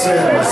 sins.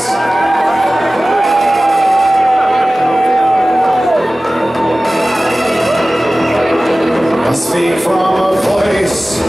I speak from a place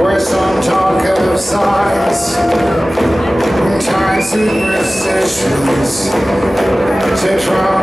where some talk of signs and time superstitions to try.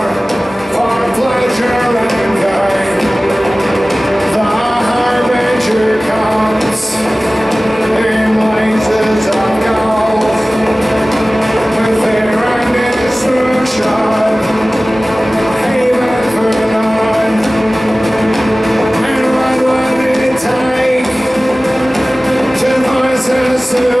박수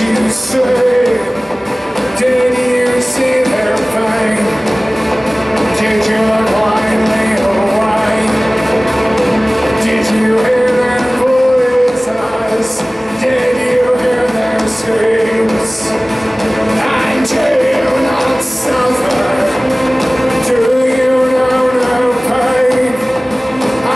you say.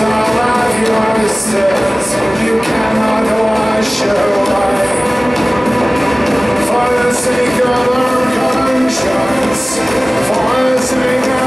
I've You cannot wash away. For the sake of our conscience For the sake